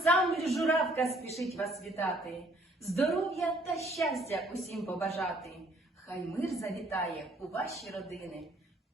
ансамбль журавка спішить вас вітати, здоров'я та щастя усім побажати. Хай мир завітає у ваші родини.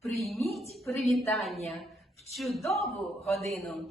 Прийміть привітання в чудову годину.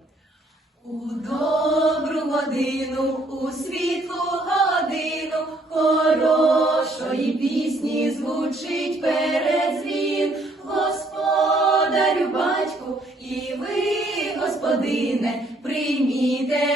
У добру годину, у світлу годину, хорошої пісні звучить передзвін, господарю батьку, і ви, господине, прийміте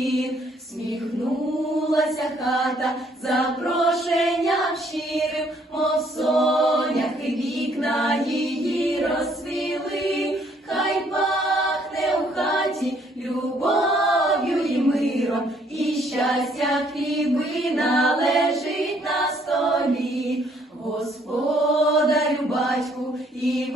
уклін. Сміхнулася хата запрошенням щирим, мов соняхи вікна її розсвіли, хай пахне у хаті любов'ю і миром, і щастя хлібина лежить на столі. Господарю батьку, і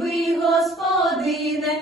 ви, господине,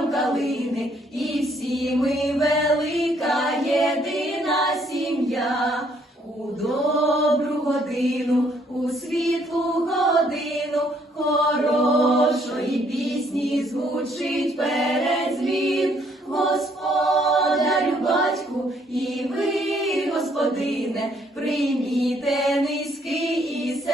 цвітом калини, і всі ми велика єдина сім'я. У добру годину, у світлу годину, хорошої пісні звучить передзвін, господарю батьку, і ви, господине, прийміте низький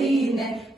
господарю